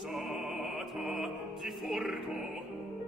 usata di furto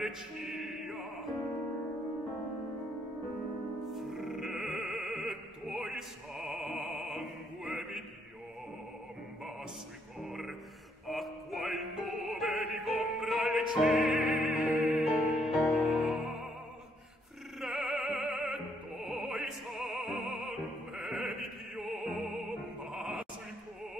It's alle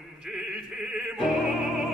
giungi timore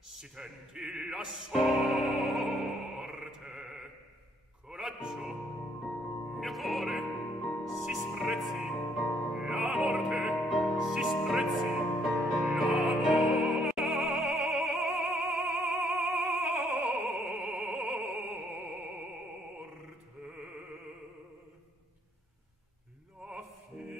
si tenti la sua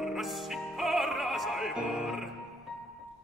Corra, si corra a salvar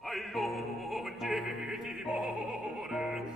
All'ogni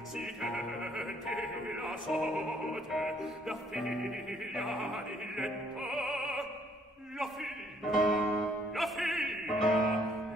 Si tenti la sorte La figlia La figlia, la figlia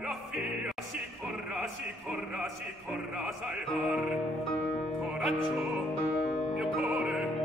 La figlia si corra, si corra, si corra a salvar Coraggio, mio cuore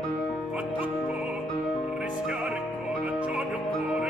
Va tutto rischiare Coraggio, mio cuore.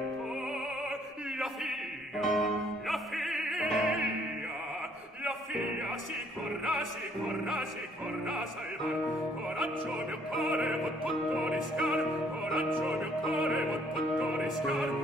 God.